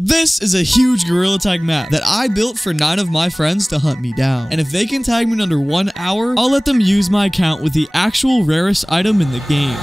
This is a huge gorilla tag map that I built for nine of my friends to hunt me down. And if they can tag me in under one hour, I'll let them use my account with the actual rarest item in the game.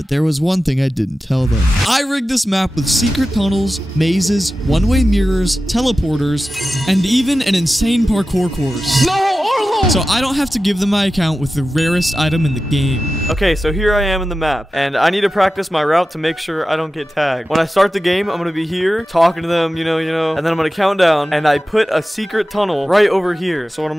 But there was one thing I didn't tell them. I rigged this map with secret tunnels, mazes, one-way mirrors, teleporters, and even an insane parkour course. No, Arlo! So I don't have to give them my account with the rarest item in the game. Okay, so here I am in the map, and I need to practice my route to make sure I don't get tagged. When I start the game, I'm gonna be here, talking to them, you know, you know, and then I'm gonna count down, and I put a secret tunnel right over here. So what I'm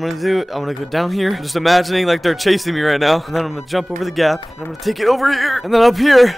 gonna do, I'm gonna go down here, just imagining like they're chasing me right now, and then I'm gonna jump over the gap, and I'm gonna take it over here, and then up here,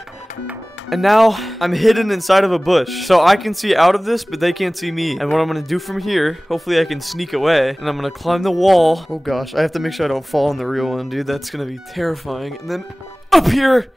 and now I'm hidden inside of a bush. So I can see out of this, but they can't see me. And what I'm to do from here, hopefully I can sneak away. And I'm to climb the wall. Oh gosh, I have to make sure I don't fall on the real one, dude. That's to be terrifying. And then up here.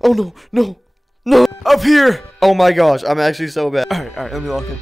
Oh no, no, no. Up here. Oh my gosh, I'm actually so bad. All right, all right, let me lock in.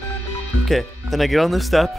Okay, then I get on this step.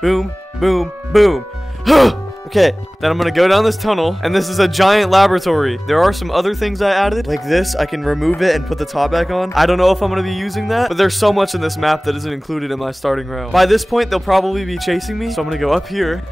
Boom, boom, boom. Okay, then I'm gonna go down this tunnel, and this is a giant laboratory. There are some other things I added, like this. I can remove it and put the top back on. I don't know if I'm gonna be using that, but there's so much in this map that isn't included in my starting round. By this point, they'll probably be chasing me, so I'm gonna go up here,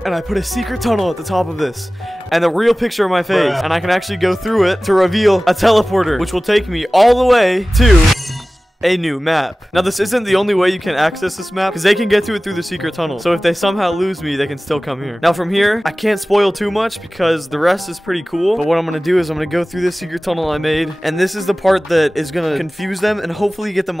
and I put a secret tunnel at the top of this and a real picture of my face and I can actually go through it to reveal a teleporter which will take me all the way to a new map. Now, this isn't the only way you can access this map, because they can get to it through the secret tunnel. So if they somehow lose me, they can still come here. Now, from here, I can't spoil too much, because the rest is pretty cool. But what I'm going to do is I'm going to go through this secret tunnel I made, and this is the part that is going to confuse them and hopefully get them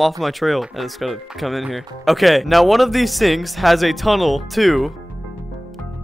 off my trail. And it's going to come in here. Okay, now one of these things has a tunnel, too.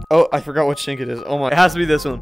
Oh, I forgot what sink it is. Oh my, it has to be this one.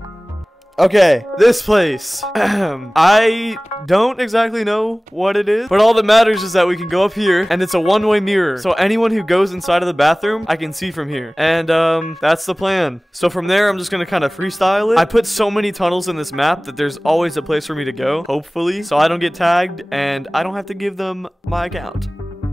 Okay, this place. I don't exactly know what it is, but all that matters is that we can go up here and it's a one-way mirror. So anyone who goes inside of the bathroom, I can see from here. And um, that's the plan. So from there, I'm just gonna kind of freestyle it. I put so many tunnels in this map that there's always a place for me to go, hopefully. So I don't get tagged and I don't have to give them my account.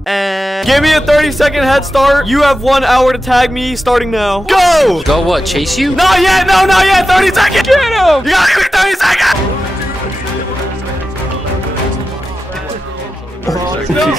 And give me a 30 second head start. You have one hour to tag me starting now. Go! Go what? Chase you? Not yet. No, not yet. 30 seconds. Get him. You gotta give me 30 seconds.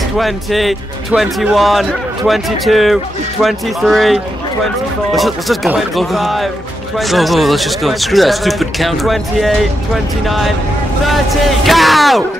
20, 21, 22, 23, 24, Let's just, let's just go. Go, go, go. Go, go, let's just go. Screw that stupid counter. 28, 29, 30, go!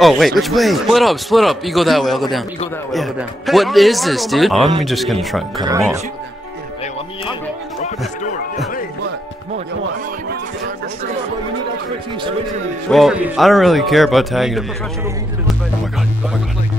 Oh, wait, which way? Split up, split up. You go that way, I'll go down. You go that way, I'll go down. What is this, dude? I'm just gonna try and cut him off. Well, I don't really care about tagging him. Oh my god, oh my god.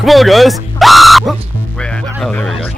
Come on, guys. Oh, there we go.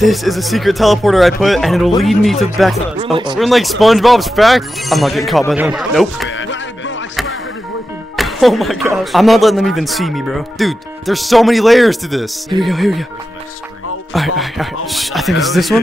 This is a secret teleporter I put, and it'll lead me to the back. Oh, oh. We're in like SpongeBob's back. I'm not getting caught by them. Nope. Oh my gosh. I'm not letting them even see me, bro. Dude, there's so many layers to this. Here we go, here we go. Alright, alright, alright. Shh, I think it's this one.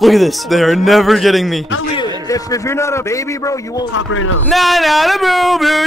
Look at this. They are never getting me. If, if you're not a baby, bro, you won't talk right now. Nah, nah, the boo boo, you can't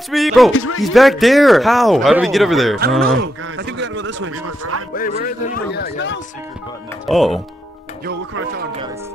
catch me. Bro, he's back there. How? How do we get over there? Um, I think we gotta go this way. Wait, where is it? Yeah, yeah. oh. Yo, look what I found, guys.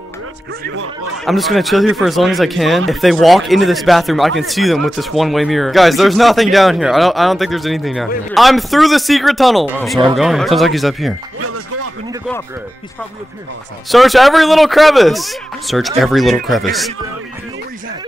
I'm just gonna chill here for as long as I can. If they walk into this bathroom, I can see them with this one-way mirror. Guys, there's nothing down here. I don't. I don't think there's anything down here. I'm through the secret tunnel. That's where I'm going. Sounds like he's up here. Yo, let's go up. We need to go up. He's probably up here. Search every little crevice. Search every little crevice.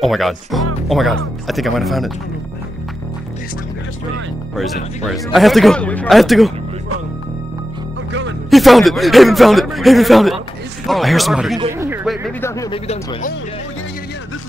Oh my god. Oh my god. I think I might have found it. Where is it? Where is it? I have to go. I have to go. He found it. Haven found it. Haven found it. Oh, I hear somebody. Wait, maybe down here. Maybe down here.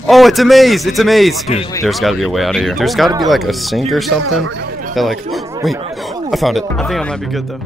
Oh, it's a maze. It's a maze. Dude, there's got to be a way out of here. There's got to be like a sink or something. That like. Wait. I found it. I think I might be good though.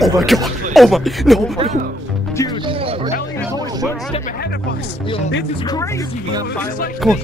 Oh my god. Oh my. No. no. Come on. Come on.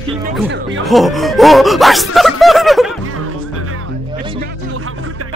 Oh. Oh. I stuck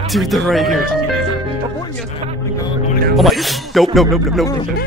Dude, they're right here. Oh my. Nope, nope, nope, nope, nope. nope.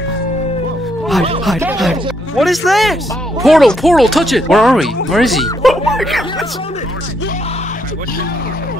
Hide, hide, hide. What is this? Portal, portal, touch it. Where are we? Where is he? Oh my oh gosh.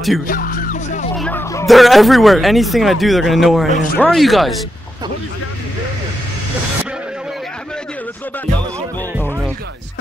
Dude. They're everywhere. Anything I do, they're gonna know where I am. Where are you guys?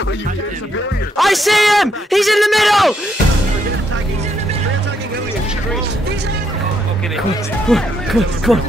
I see him! He's in the middle! Come on, come on.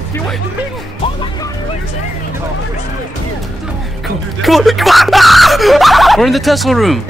Come on, come on, come on! We're in the Tesla room.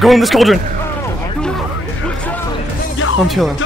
Go in this cauldron. I'm chilling.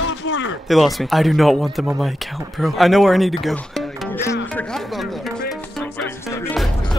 They lost me. I do not want them on my account, bro. I know where I need to go.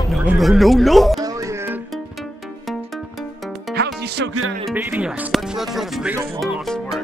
No, no, no, no. So good at evading us? Let's, let's, let's make it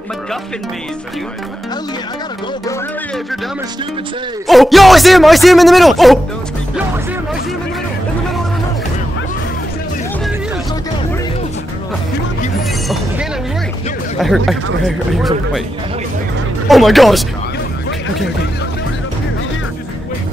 MacGuffin maze, dude. Hell yeah, I gotta go, bro. Hell yeah, if you're dumb or stupid, say. Oh, yo, I see him. I see him in the middle. Oh, Yo, I see him, I see him in the middle. In the middle, in the middle. Oh, there he is, right there. Where are you? He went, he went. Cannon, right. I heard, I heard, I heard, I heard something. Wait. Oh my gosh. Okay, okay.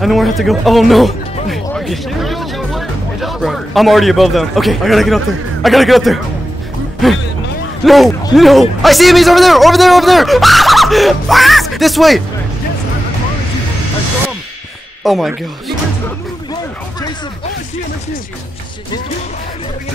I know where I have to go. Oh no. Okay. Bro, I'm already above them. Okay, I gotta get up there. I gotta get up there. No, no. I see him. He's over there. Over there. Over there. Ah! This way. Oh my gosh.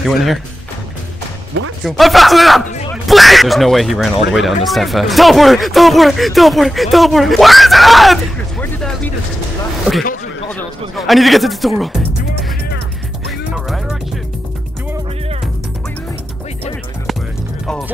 He went here. I found him. Please. There's no way he ran all the way down this that fast. Teleporter! Teleporter! Teleporter! Teleporter! Where is it? Where did that lead us? Okay. I need to get to the tutorial.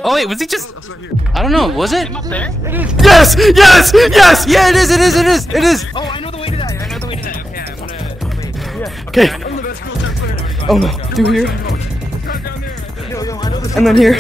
Oh wait, was he just? I don't know. Was it? Yes! Yes! Yes! Yeah, it is! It is! It is! It is! Oh, I know the way to that. I know the way to that. Okay, I'm gonna. Okay. Oh no. Do here. And then here.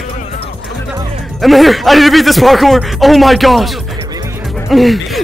And then here. I need to beat this parkour. Oh my gosh.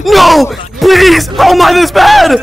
No! Please! How am I this bad?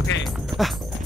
Okay.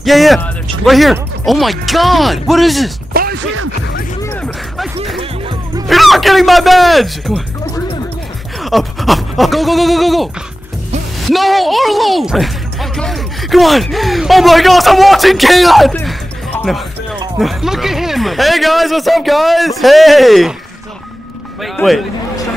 Yeah, yeah. Uh, right here. Oh my God! What is this? You're not getting my badge! Come on. Up, up, up. Go go go go go go! No, Arlo! Come on! Oh my gosh, I'm watching Kaylin! No, no. Look at him! Hey guys, what's up, guys? Hey! Wait.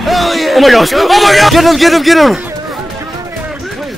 Oh my gosh! Oh my god! Get him! Get him! Get him!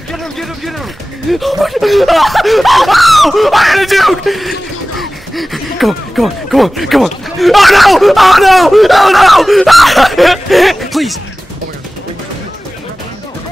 Get him! Get him! Get him! Oh my god! I had a juke! Come on! Come on! Come on! Come on! Oh no! Oh no! Oh no! Please.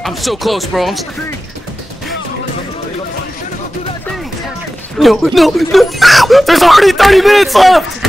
I'm so close, bro. I'm No! No! No! There's already 30 minutes left!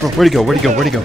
Bro, where'd he go? Where'd he go? Where'd he go?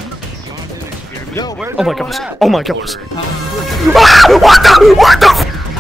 Oh my gosh! Oh my gosh! Ah, what the? What the?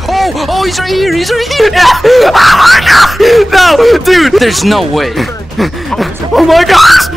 Oh, oh, he's right here. He's right here. Oh my god! No, dude! There's no way. Oh my gosh!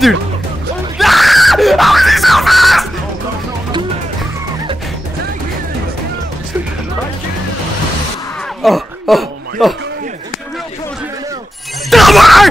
Dude! Ah! How is he so fast? Oh, oh, oh.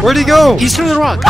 Where'd he go? He's through the rock.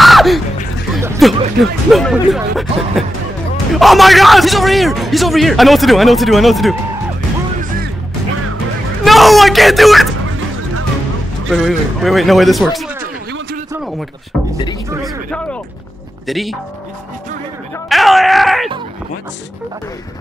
Oh my god! He's over here. He's over here. I know what to do. I know what to do. I know what to do. No, I can't do it. Wait, wait, wait, wait, wait. No way, this works. He went through the tunnel. Oh Oh my gosh. Did he? Through the tunnel. Did he? Elliot! What?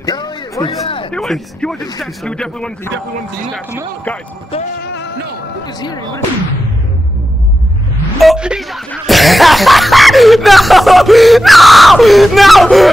Elliot, where you at? He went. He went to the. He definitely went. He definitely went to the come out? Guys. No, he's here.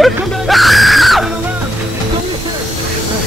Oh!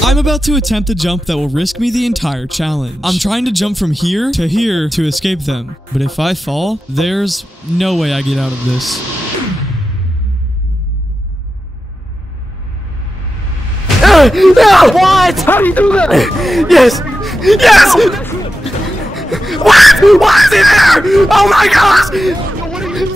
I'm about to attempt a jump that will risk me the entire challenge. I'm trying to jump from here to here to escape them. But if I fall, there's no way I get out of this. No! What? How do you do that? Yes! Yes! What? Why is he there? Oh my gosh!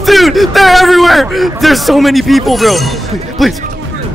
Dude, they're everywhere! There's so many people, bro. Please.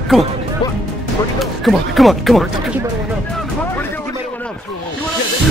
Come on. Come on, come on, come on.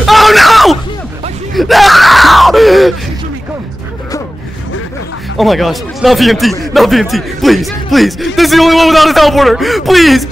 Oh no! No! Oh my gosh, not VMT, not VMT, please, please. This is the only one without a teleporter, please.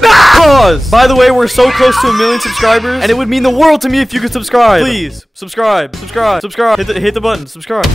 Pause. By the way, we're so close to a million subscribers, and it would mean the world to me if you could subscribe. Please, subscribe, subscribe, subscribe. Hit the, hit the button, subscribe.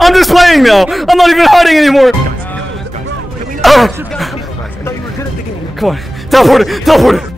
I'm just playing now. I'm not even hiding anymore. Ah! Come on. Teleport it. Teleport it.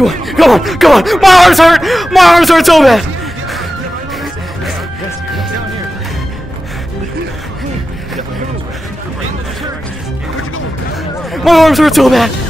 Come on, come on, come on! My arms hurt! My arms hurt so bad! My arms hurt so bad!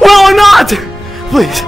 Well, I'm not! Please.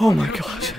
Oh my gosh.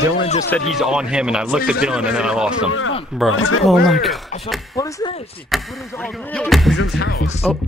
Dylan just said he's on him, and I looked at Dylan, and then I lost him. Bro, Oh my gosh. What is this? He's in his house. Oh.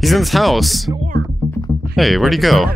He's in his house. Hey, where'd he go?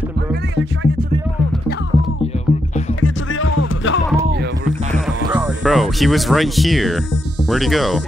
Bro, he was right here. Where'd he go?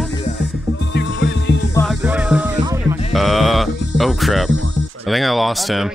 Uh, oh crap. I think I lost him.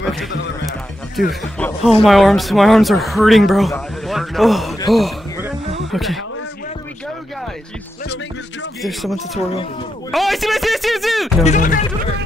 Dude. Oh, my arms. My arms are hurting, bro. Oh, oh. Okay. Where do we go, guys? Let's make this jump. There's someone tutorial. Oh, I see, I see, I see, I see. No, no, no.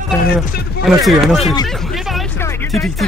No, no, no. I know two. I know two. Here's the ice guy. Here's TP, TP.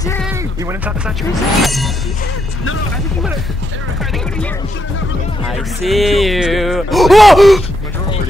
TP. He went inside the statue. No, no, I think he went. I think went here. I see you.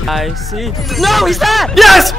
I see. No, he's dead. Yes!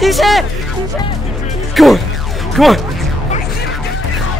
He's hit. Come on! Come on!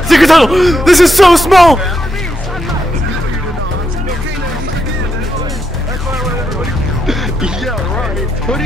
Secret tunnel! This is so small!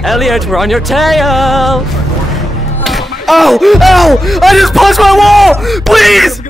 Elliot, we're on your tail. Ow! Ow! I just punched my wall! Please!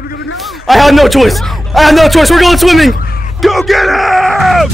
I had no choice! I had no choice! We're going swimming! Go get him!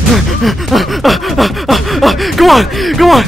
Come on! Come on!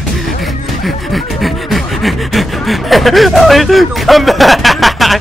Elliot, Come back!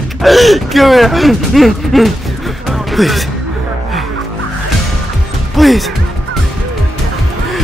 Come here! Please. Please!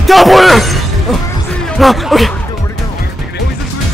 Teleporter! Oh, ah, okay.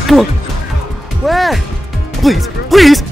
Come on. Where? Please, please!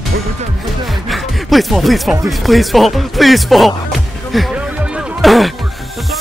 Please fall, please fall, please, please fall, please fall!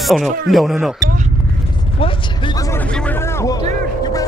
Oh no, no, no, no. What?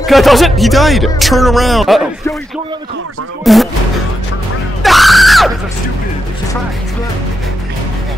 Can I touch it? He died! Turn around! Yo, he's going on the course.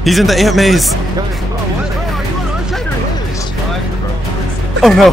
He's in the ant maze! Oh no.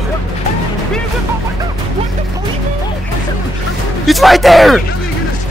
He's right there!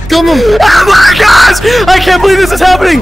Come on! Oh my gosh! I can't believe this is happening!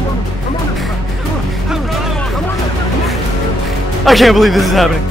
I can't believe this is happening.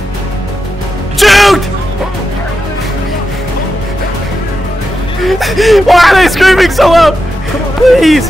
Shoot! Why are they screaming so loud? Please!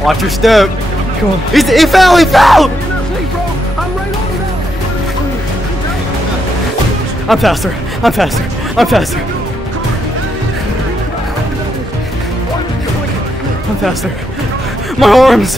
Watch your step. Come on. He's, he fell! He fell! I'm faster. I'm faster. I'm faster. I'm faster. My arms.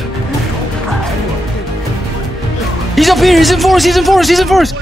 He's up here. He's in force. He's in force. He's in force.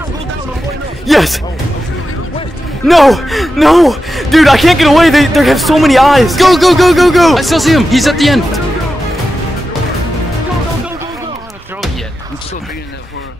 Yes. No. No. Dude, I can't get away. They, they have so many eyes. Go, go, go, go, go. I still see him. He's at the end.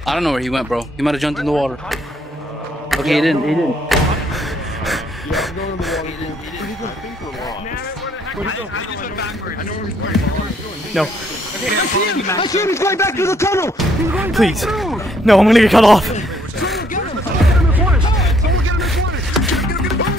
I don't know where he went, bro. He might have jumped in the water. Okay, he didn't. He didn't. No. I see him. I see him. He's going back to the tunnel. He's going Please. back through. No, I'm gonna get cut off. Someone get him. Someone get him in forest. Someone get him in forest. Get him, get him, get him.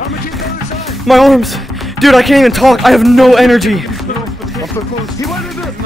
I'm gonna keep the other side. My arms. Dude, I can't even talk. I have no energy. I'm so close. He went in this.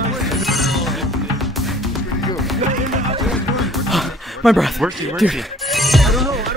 My breath. Where's he? Where's he?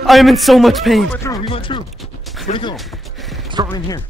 I don't know. I don't know. I am in so much pain. He went through. He went through. Where'd he go? It's probably in here.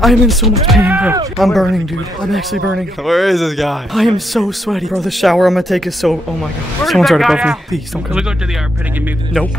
I am in so much pain, bro. I'm burning, dude. I'm actually burning. Where is this guy? I am so sweaty. Bro, the shower I'm gonna take is so. Oh my god. Where's Someone's that right guy above me. Please don't Can we come. go to the art pit again? Maybe. Nope.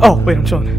Oh, wait, I'm chilling.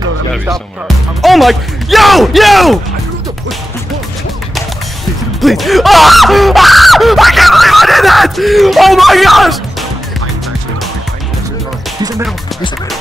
Gotta be somewhere. Oh my. Yo! Yo! Please. Ah! Ah! I can't believe I did that! Oh my gosh! He's in the middle. He's in the middle.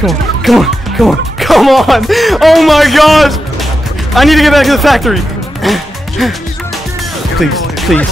come on, come on, come on, come on! Oh my gosh! I need to get back to the factory. Please, please.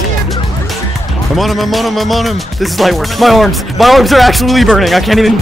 I'm on him, I'm on him, I'm on him. This is light work. My arms, my arms are actually burning. I can't even.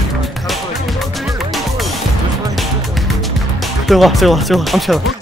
They're lost. They're lost. They're lost. I'm chilling.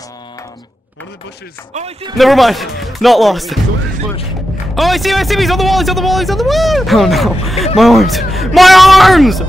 Never mind. Not lost. Oh, I see him. I see him. He's on the wall. He's on the wall. He's on the wall. Oh no. My arms. My arms.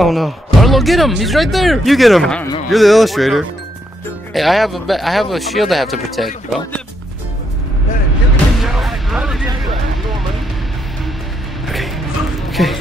Oh no. Arlo, get him. He's right there. You get him. I don't know. You're the illustrator. Hey, I have a ba- I have a shield I have to protect, bro. Okay.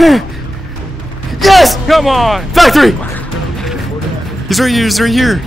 Yes! Come on! Factory! He's right here, he's right here.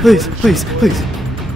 Please, please, please.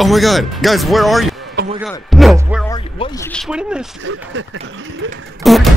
Oh my god. Guys, where are you? Oh my god. No. Where are you? What? You just went in this.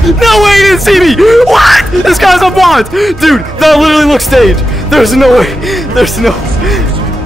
No way he didn't see me! What? This guy's a bot! Dude, that literally looks staged. There's no way. There's no.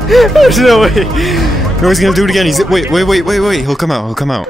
There's no way. No, he's gonna do it again. He's wait, wait, wait, wait, wait. He'll come out. He'll come out.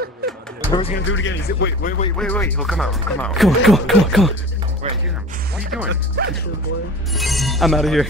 No, he's gonna do it again. He's wait, wait, wait, wait, wait. He'll come out. He'll come out. Come on, come on, come on, come on. Wait, hear. What are you doing? I'm out of here.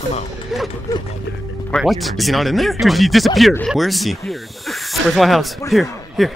Wait, What? hear. Is he not in there? Dude, he disappeared. Where is he? Where's my house? Here, here.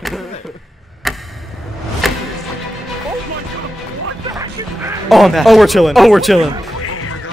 Oh, I'm oh, back. Oh, we're chilling. Oh, we're chilling.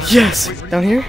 Yes. Down here?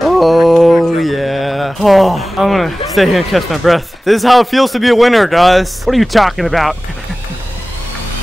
Oh, yeah. Oh, I'm gonna stay here and catch my breath. This is how it feels to be a winner, guys. What are you talking about?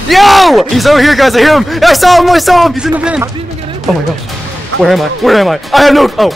Yo! He's over here, guys. I hear him. I saw him. I saw him. He's in the bin. Oh my gosh. Where am I? Where am I? I have no. Oh.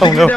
Oh no.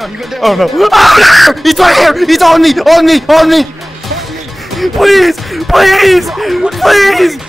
Oh no. Ah! He's right here. He's on me. On me. On me. Please. Please. Please.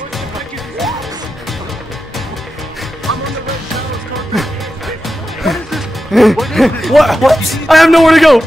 What? What? I have nowhere to go.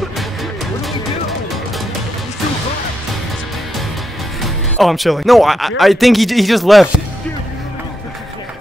Oh, I'm chilling. No, I, I- I think he, he just left.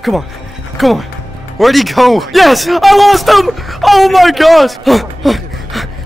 Come on. Come on. Where'd he go? Yes! I lost him! Oh my gosh!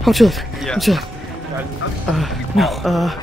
I'm chilling. I'm chilling. Uh, uh, uh,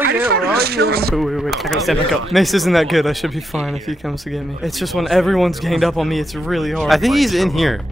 wait, wait, wait. I gotta stand back up. Mace isn't that good. I should be fine if he comes to get me. It's just when everyone's ganged up on me, it's really hard. I think he's in here.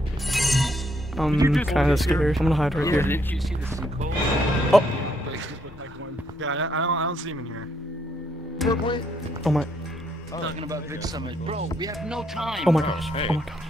I'm kind of scared. I'm gonna hide right here. Did you see the sinkhole? Oh. Yeah, I, I don't, I don't see him in here. Oh my. Talking about Vic Summit, bro. We have no time. Oh my gosh. Oh my gosh.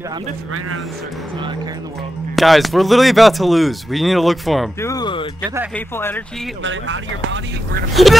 Yeah, I'm just right around the circle. Not a the world. Guys, we're literally about to lose. We need to look for him. Dude, get that hateful energy out of your body. We're gonna.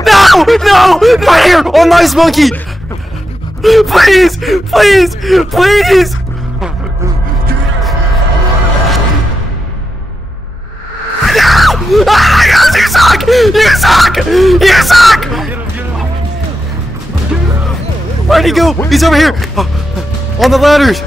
No! No! No! Not here! Oh, nice monkey! Please! Please! Please! No! Ah, yes, you suck! You suck! You suck! Where'd he go? He's over here! On the ladders!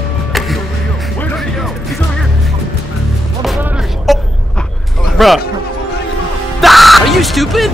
Where'd he go? He's over here, on the ladders. Oh, bruh. Are you stupid?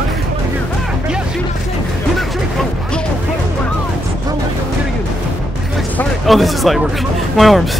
Oh, this is light work. My arms.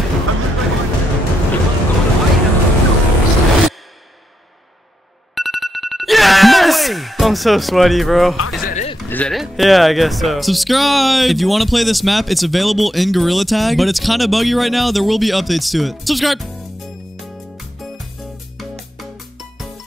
Yes! I'm so sweaty, bro. Is that it? Is that it? Yeah, I guess so. Subscribe! If you want to play this map, it's available in Gorilla Tag, but it's kind of buggy right now. There will be updates to it. Subscribe!